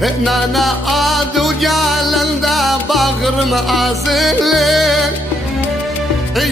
Nana adı gelende bağrım azilin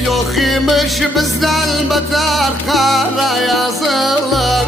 Yok imiş bizden beter kara yazılır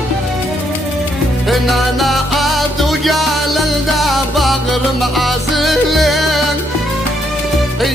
Nana adı gelende bağrım azilin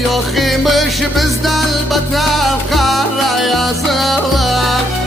Yok imiş bizden beter kara yazılır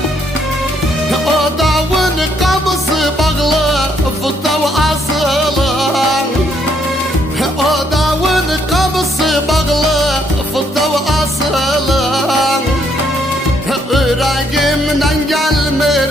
Yüreğimden gelmir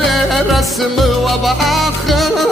resmi ve bakım?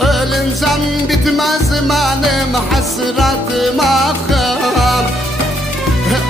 Ölünsem bitmez benim hasretim akım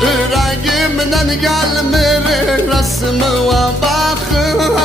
Yüreğimden gelmir resmi ve bakım?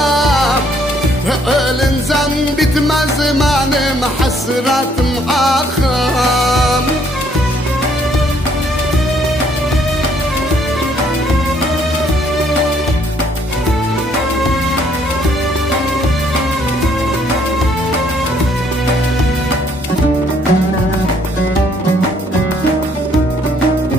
Ölünsem bitmez benim hasretim akım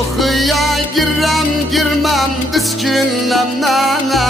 Yok ya girem girmem diskinlemnana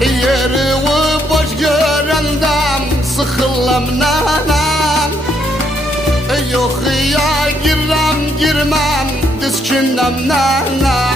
Yeri ve boş görendem sıkıllamnana Yok ya girem girmem diskinlemnana Kadarın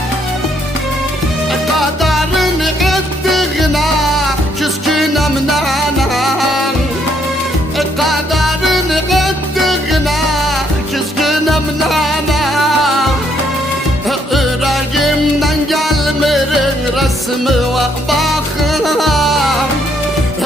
الرسم وباخرها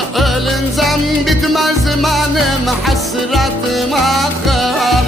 مزمان محسرت زمان محسرات ماخر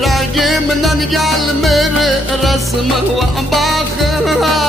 راجمنا نجال مر رسم وباخرها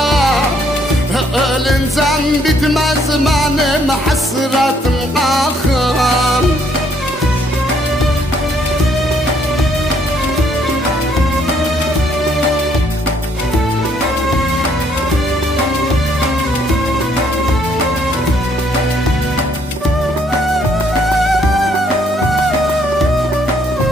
الانزام بتما زمان محسرت ماخر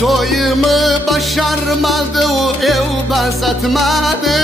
Toyumu başarmadı ev basatmadı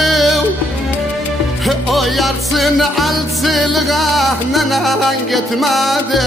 O yarsın alsılga nanan gitmedi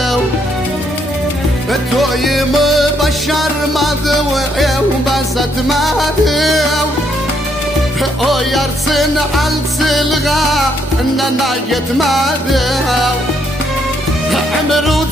Toyumu başarmadı ev basatmadı O yarsın alsılga nana gitmedi Ömrü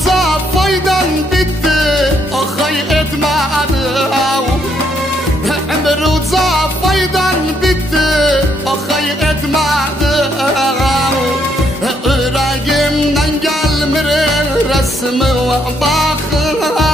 faydan bitti اسم وفاخرة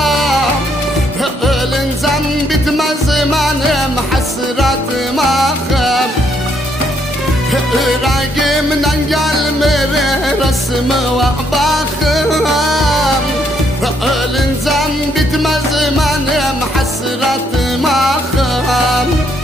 الانسان بتمزمان محسرة ماخم راقي من انجل مري رسم وفاخرة الانسان بتمزمان محسرة ماخم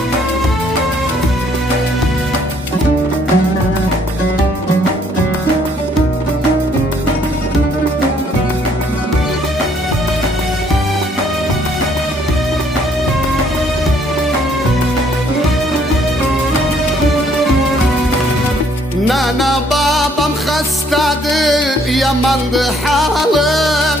أنا بابا مخستعدي يا مرض حالي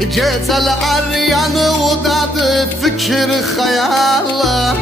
جيت الأريان وداد فكر خيالي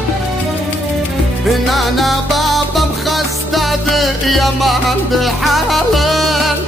أنا بابا مخستعدي يا مرض حالي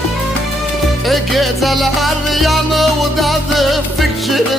جيت العريان وداد فكر